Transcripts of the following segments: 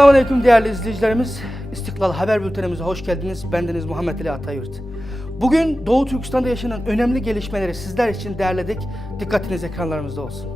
Selamünaleyküm değerli izleyicilerimiz. İstiklal Haber Bültenimize hoş geldiniz. Bendeniz Muhammed Ali Atayurt. Bugün Doğu Türkistan'da yaşanan önemli gelişmeleri sizler için derledik. Dikkatiniz ekranlarımızda olsun.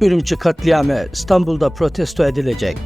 Ürümçi katliamı İstanbul'da protesto edilecek.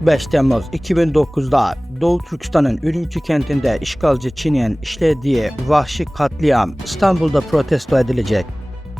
5 Temmuz 2009'da Doğu Türkistan'ın Ürümçi kentinde işgalci Çin'in işlediği vahşi katliam İstanbul'da protesto edilecek.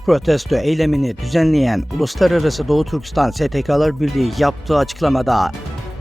Protesto eylemini düzenleyen Uluslararası Doğu Türkistan STK'lar Birliği yaptığı açıklamada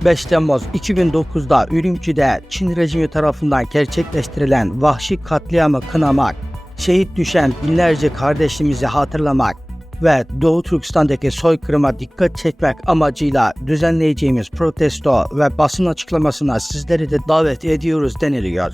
5 Temmuz 2009'da Ürümçi'de Çin rejimi tarafından gerçekleştirilen vahşi katliamı kınamak, şehit düşen binlerce kardeşimizi hatırlamak ve Doğu Türkistan'daki soykırıma dikkat çekmek amacıyla düzenleyeceğimiz protesto ve basın açıklamasına sizleri de davet ediyoruz deniliyor.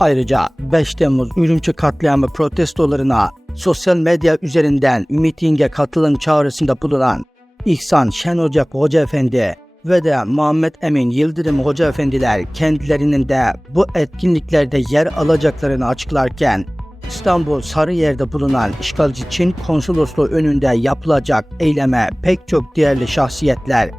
Ayrıca 5 Temmuz Ürümçi katliamı protestolarına sosyal medya üzerinden mitinge katılım çağrısında bulunan İhsan Şen Ocak Hoca Efendi ve de Muhammed Emin Yıldırım Hoca Efendiler kendilerinin de bu etkinliklerde yer alacaklarını açıklarken İstanbul Sarıyer'de bulunan işgalci Çin konsolosluğu önünde yapılacak eyleme pek çok değerli şahsiyetler,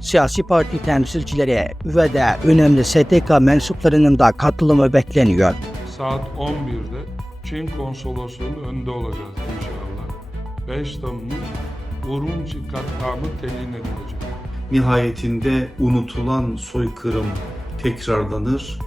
siyasi parti temsilcileri ve de önemli STK mensuplarının da katılımı bekleniyor. Saat 11'de Çin konsolosluğunun önünde olacağız inşallah. 5 Temmuz Urumçi katliamı telin edilecek. Nihayetinde unutulan soykırım tekrarlanır.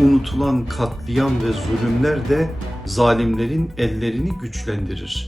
Unutulan katliam ve zulümler de zalimlerin ellerini güçlendirir.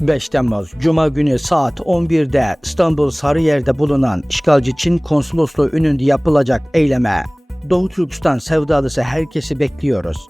5 Temmuz Cuma günü saat 11'de İstanbul Sarıyer'de bulunan işgalci Çin konsolosluğu önünde yapılacak eyleme Doğu Türkistan sevdalısı herkesi bekliyoruz.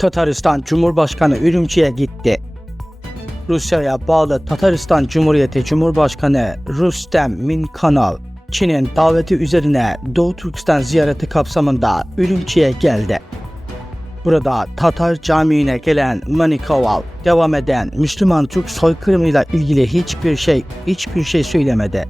Tataristan Cumhurbaşkanı Ürümçi'ye gitti. Rusya'ya bağlı Tataristan Cumhuriyeti Cumhurbaşkanı Rustem Minkanov, Çin'in daveti üzerine Doğu Türkistan ziyareti kapsamında Ürümçi'ye geldi. Burada Tatar Camii'ne gelen Manikoval devam eden Müslüman Türk soykırımıyla ilgili hiçbir şey hiçbir şey söylemedi.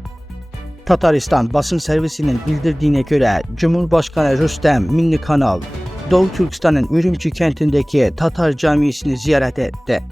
Tataristan basın servisinin bildirdiğine göre Cumhurbaşkanı Rüstem Minnikanov, Doğu Türkistan'ın Ürümçi kentindeki Tatar Camii'sini ziyaret etti.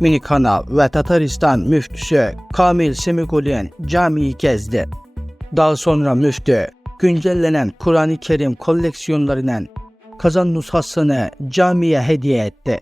Minikanov ve Tataristan müftüsü Kamil Semigul'ün camiyi gezdi. Daha sonra müftü, güncellenen Kur'an-ı Kerim koleksiyonlarının kazan nüshasını camiye hediye etti.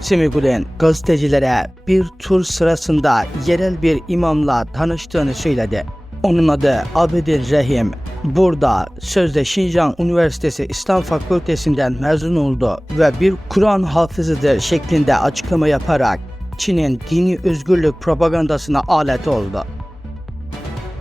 Semigul'ün gazetecilere bir tur sırasında yerel bir imamla tanıştığını söyledi. Onun adı Abedin Rahim. Burada sözde Şinjan Üniversitesi İslam Fakültesinden mezun oldu ve bir Kur'an hafızıdır şeklinde açıklama yaparak Çin'in dini özgürlük propagandasına alet oldu.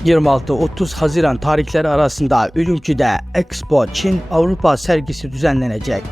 26-30 Haziran tarihleri arasında Ürümçi'de Expo Çin Avrupa sergisi düzenlenecek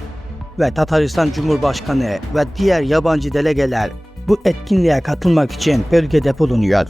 ve Tataristan Cumhurbaşkanı ve diğer yabancı delegeler bu etkinliğe katılmak için bölgede bulunuyor.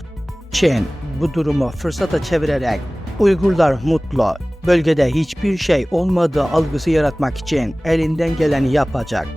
Çin bu durumu fırsata çevirerek Uygurlar mutlu, bölgede hiçbir şey olmadığı algısı yaratmak için elinden geleni yapacak.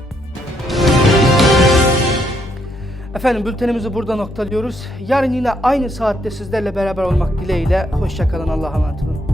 Efendim bültenimizi burada noktalıyoruz. Yarın yine aynı saatte sizlerle beraber olmak dileğiyle. Hoşçakalın Allah'a emanet olun.